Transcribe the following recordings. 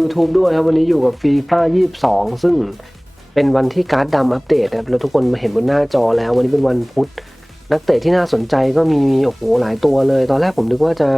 YouTube ด้วยครับ วันนี้อยู่กับฟีฟ่า22ซึ่งเป็นวันที่การ์ดดำอัปเดตนะครับแล้วทุกคนมาเห็นบนหน้าจอแล้ว วันนี้เป็นวันพุธ นักเตะที่น่าสนใจก็มีโอ้โหหลายตัวเลย ตอนแรกผมนึกว่าจะ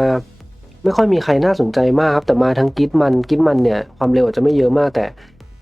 ไม่ค่อยมีใครน่าสนใจมากครับ แต่มาทั้งกิทมันกิทมันเนี่ย ความเร็วอาจจะไม่เยอะมากแต่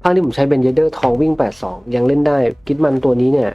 ภาคที่ผมใช้เบนเยเดอร์ทองวิ่ง 82 ยังเล่นได้กิทมันตัวนี้เนี่ย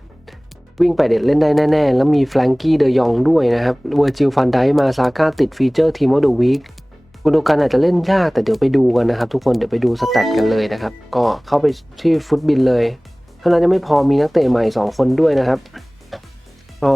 วิ่งไปเด็ดเล่นได้แน่ ๆ แล้วมีแฟรงกี้เดยองด้วยนะครับเวอร์จิลฟันไดมาซาก้าติดฟีเจอร์ทีมอดูวีค กุนโดกันอาจจะเล่นยากแต่เดี๋ยวไปดูกันนะครับ ทุกคนเดี๋ยวไปดูสแตทกันเลยนะครับ ก็เข้าไปที่ฟุตบินเลยเท่านั้นจะไม่พอมีนักเตะใหม่ 2 คนด้วยนะครับ ก็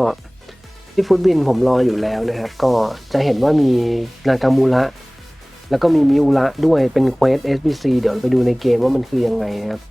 ที่ฟุตบินผมรออยู่แล้วนะครับ ก็จะเห็นว่ามีนากามูระแล้วก็มีมิวระด้วยเป็นเควส SBC เดี๋ยวไปดูในเกมว่ามันคือยังไงนะครับ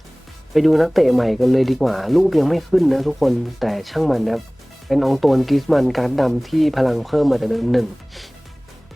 ไปดูนักเตะใหม่กันเลยดีกว่า รูปยังไม่ขึ้นนะทุกคนแต่ช่างมันนะครับเป็นองโตนกิสมันการ์ดดำที่พลังเพิ่มมาจากเดิมหนึ่ง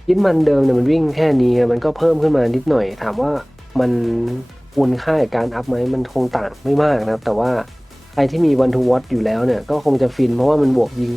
กิสมันเดิมเนี่ยมันวิ่งแค่นี้มันก็เพิ่มขึ้นมานิดหน่อย ถามว่ามันคูณค่ากับการอัพไหมมันคงต่างไม่มากนะครับ แต่ว่าใครที่มีวันทูวอตอยู่แล้วเนี่ยก็คงจะฟินเพราะว่ามันบวกยิง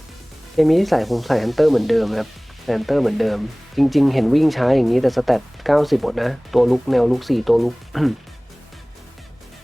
2เคมีที่ใส่ผมใส่ฮันเตอร์เหมือนเดิมครับฮันเตอร์เหมือนเดิม จริง ๆ เห็นวิ่งช้าอย่างนี้แต่สแตท90หมดนะ ตัวลุกแนวลุก4ตัวลุก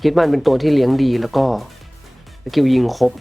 คิดมันเป็นตัวที่เลี้ยงดีแล้วก็สกิลยิงครบ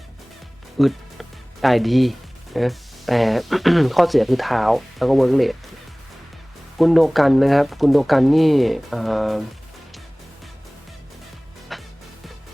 อึดจ่ายดีนะ แต่ข้อเสียคือเท้าแล้วก็เวิร์กเลดกุนโดกันนะครับ กุนโดกันนี่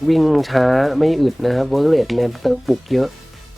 วิ่งช้าไม่อึดนะครับเวิร์กเลดเนี่ยเติมบุกเยอะ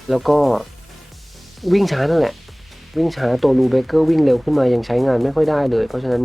แล้วก็วิ่งช้านั่นแหละ วิ่งช้าตัวรูเบเกอร์วิ่งเร็วขึ้นมายังใช้งานไม่ค่อยได้เลย เพราะฉะนั้น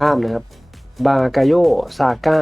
ข้ามนะครับ บากาโยซาก้า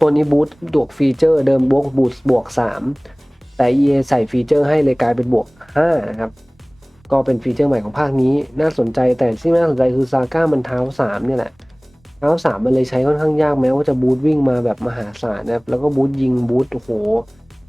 ตัวนี้บูทบวกฟีเจอร์เดิมบวกบูทบวก3 แต่ EA ใส่ฟีเจอร์ให้เลยกลายเป็นบวก 5 นะครับ ก็เป็นฟีเจอร์ใหม่ของภาคนี้ น่าสนใจแต่ที่น่าสนใจคือซาก้ามันเท้า 3 เนี่ยแหละเท้า 3 มันเลยใช้ค่อนข้างยากแม้ว่าจะบูทวิ่งมาแบบมหาศาลนะครับ แล้วก็บูทยิงบูทโอ้โห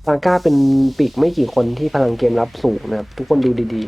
ซาก้าเป็นปีกไม่กี่คนที่พลังเกมรับสูงนะครับ ทุกคนดูดี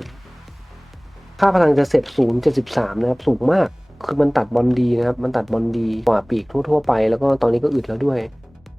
ๆ ค่าพลังจะเสร็จศูนย์เจ็ดสิบสามนะครับ สูงมาก คือมันตัดบอลดีนะครับ มันตัดบอลดีกว่าปีกทั่วๆไป แล้วก็ตอนนี้ก็อึดแล้วด้วย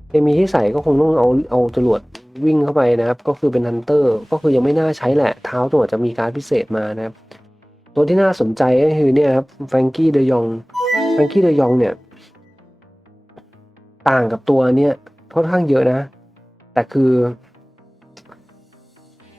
เคมีที่ใส่ก็คงต้องเอาเอาจรวด วิ่งเข้าไปนะครับ ก็คือเป็นฮันเตอร์ก็คือยังไม่น่าใช้แหละ เท้าตัวจะมีการพิเศษมานะครับ ตัวที่น่าสนใจก็คือเนี่ยครับแฟรงกี้เดยองแฟรงกี้เดยองเนี่ย ต่างกับตัวเนี่ยค่อนข้างเยอะนะ แต่คือ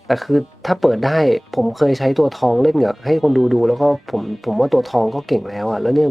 แต่คือถ้าเปิดได้ผมเคยใช้ตัวทองเล่นกับให้คนดูดู แล้วก็ผมผมว่าตัวทองก็เก่งแล้วอะ่ะ แล้วเนี่ย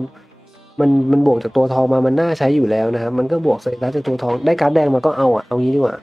มันมันบวกจากตัวทองมามันน่าใช้อยู่แล้วนะครับ มันก็บวกใส่ร์ดจากตัวทองได้การ์ดแดงมาก็เอาอะ่ะ เอางี้ดีกว่า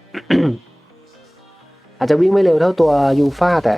อาจจะวิ่งไม่เร็วเท่าตัวยูฟ่าแต่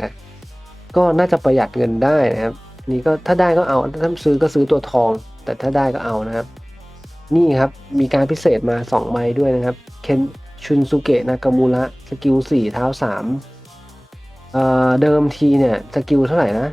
ก็น่าจะประหยัดเงินได้นะครับ นี่ก็ถ้าได้ก็เอาถ้าซื้อก็ซื้อตัวทอง แต่ถ้าได้ก็เอานะครับ นี่ครับมีการพิเศษมา 2 ใบด้วยนะครับเคนชุนสุเกะนากามูระสกิล4เท้า3เอ่อเดิมทีเนี่ยสกิลเท่าไหร่นะ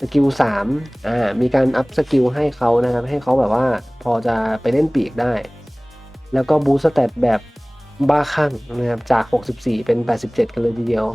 สกิล3อ่ามีการอัพสกิลให้เขานะครับ ให้เขาแบบว่าพอจะไปเล่นปีกได้ แล้วก็บูสต์สเตตแบบ บ้าคลั่งนะครับจาก 64 เป็น 87 กันเลยทีเดียว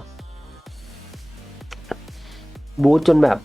บูสต์จนแบบ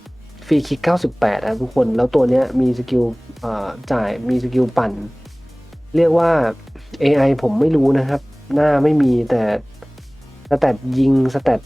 ฟรีคิก 98นะทุกคน แล้วตัวเนี้ยมีสกิลจ่ายมีสกิลปั่น เรียกว่า AI ผมไม่รู้นะครับ หน้าไม่มีแต่สแตทยิงสแตท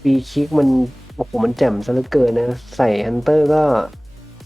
ฟรีคิกมันโอ้โหมันแจ่มซะเหลือเกินนะ ใส่ฮันเตอร์ก็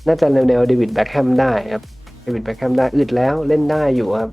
น่าจะแนวแนวเดวิดแบ็คแฮมได้ครับเดวิดแบ็คแฮมได้อึดแล้วเล่นได้อยู่ครับ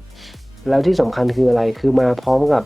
แล้วที่สำคัญคืออะไรคือมาพร้อมกับ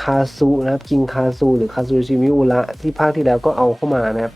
คาซูนะครับกิงคาซูหรือคาซูชิมิอุระที่ภาคที่แล้วก็เอาเข้ามานะครับ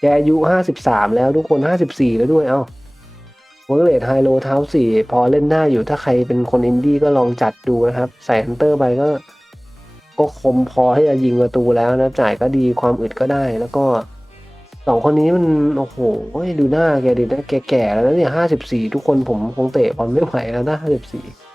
แกอายุ 53 แล้วทุกคน 54 แล้วด้วยเอ้าเวิร์กเลดไฮโลเท้าสี่พอเล่นได้อยู่ถ้าใครเป็นคนอินดี้ก็ลองจัดดูนะครับ ใส่ฮันเตอร์ไปก็ ก็คมพอให้จะยิงประตูแล้วนะจ่ายก็ดีความอึดก็ได้ แล้วก็สองคนนี้มัน โอ้โหดูหน้าแกดินะแกแก่แล้วนะเนี่ย54ทุกคนผมคงเตะบอลไม่ไหวแล้วนะ54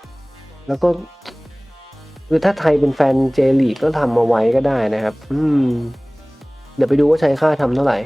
แล้วก็ คือถ้าไทยเป็นแฟนเจลีกก็ทำมาไว้ก็ได้นะครับ อืม เดี๋ยวไปดูว่าใช้ค่าทำเท่าไหร่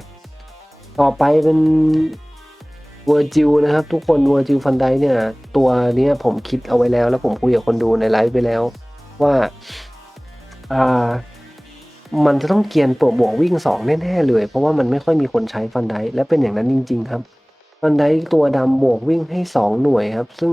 ต่อไปเป็นเวอร์จิลนะครับ ทุกคนเวอร์จิลฟันไดเนี่ย ตัวเนี้ยผมคิดเอาไว้แล้ว แล้วผมคุยกับคนดูในไลฟ์ไปแล้ว ว่า อ่า มันจะต้องเกียนตัวบวกวิ่งสองแน่ๆเลย เพราะว่ามันไม่ค่อยมีคนใช้ฟันไดและเป็นอย่างนั้นจริง ๆ ครับฟันไดตัวดำบวกวิ่งให้สองหน่วยครับ ซึ่ง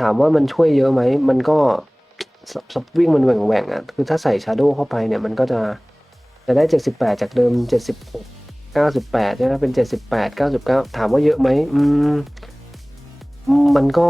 ถามว่ามันช่วยเยอะไหม มันก็สสวิ่งมันแหว่งๆอะ คือถ้าใส่ชาร์โดเข้าไปเนี่ย มันก็จะจะได้ 78 จากเดิม 76 98ใช่ไหมเป็น 78 99 ถามว่าเยอะไหมอืม มันก็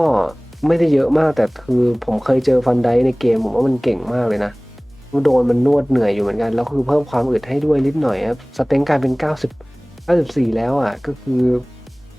ไม่ได้เยอะมาก แต่คือผมเคยเจอฟันไดในเกมผมว่ามันเก่งมากเลยนะโดนมันนวดเหนื่อยอยู่เหมือนกัน แล้วคือเพิ่มความอึดให้ด้วยนิดหน่อยครับ สเต็งกลายเป็น 90 94 แล้วอะ ก็คือ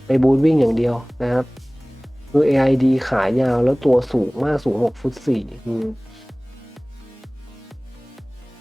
ไปบูทวิ่งอย่างเดียวนะครับ คือ AID ขายาวแล้วตัวสูงมากสูง6ฟุต4อืม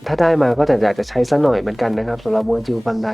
ถ้าได้มาก็แต่อยากจะใช้ซะหน่อยเหมือนกันนะครับสำหรับเวอร์จิลฟันได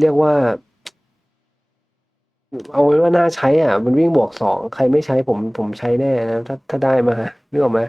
เรียกว่า เอาไว้ว่าน่าใช้อะ มันวิ่งบวกสองใครไม่ใช้ผมผมใช้แน่นะถ้าถ้าได้มานึกออกไหม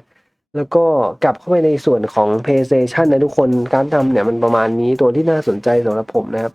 แล้วก็กลับเข้าไปในส่วนของ PlayStation นะทุกคนการทำเนี่ยมันประมาณนี้ตัวที่น่าสนใจสำหรับผมนะครับ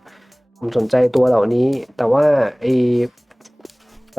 ผมสนใจตัวเหล่านี้ แต่ว่าไอ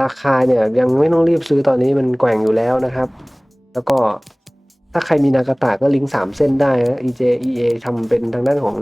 ราคาเนี่ยยังไม่ต้องรีบซื้อตอนนี้มันแกว่งอยู่แล้วนะครับ แล้วก็ถ้าใครมีนากาตะก็ลิงก์สามเส้นได้นะ EJ EA ทำเป็นทางด้านของ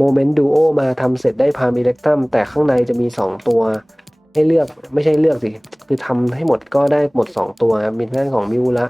Moment Duo มาทำเสร็จได้พามิเล็กตัมแต่ข้างในจะมี 2 ตัว ให้เลือกไม่ใช่เลือกสิ คือทำให้หมดก็ได้หมด 2 ตัวครับมีทางด้านของมิวระ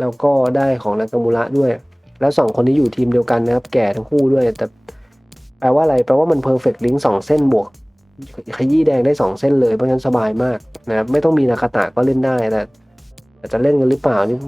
แล้วก็ได้ของนากามูระด้วย แล้วสองคนนี้อยู่ทีมเดียวกันนะครับ แก่ทั้งคู่ด้วย แต่แปลว่าอะไร แปลว่ามันเพอร์เฟกต์ลิงก์สองเส้นบวก ขยี้แดงได้ 2 เส้นเลยเพราะฉะนั้นสบายมากนะครับไม่ต้องมีนาคาตะก็เล่นได้แต่จะเล่นกันหรือเปล่านี่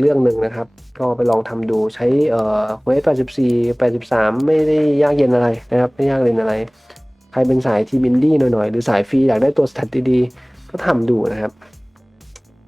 เรื่องหนึ่งนะครับ ก็ไปลองทำดูใช้เอ่อเวฟ84 83 ไม่ได้ยากเย็นอะไรนะครับไม่ยากเย็นอะไร ใครเป็นสายทีมินดี้หน่อยๆ หรือสายฟรีอยากได้ตัวสแตทดีๆก็ทำดูนะครับ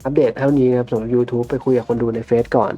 อัปเดตเท่านี้นะครับสำหรับ YouTube ไปคุยกับคนดูในเฟซก่อน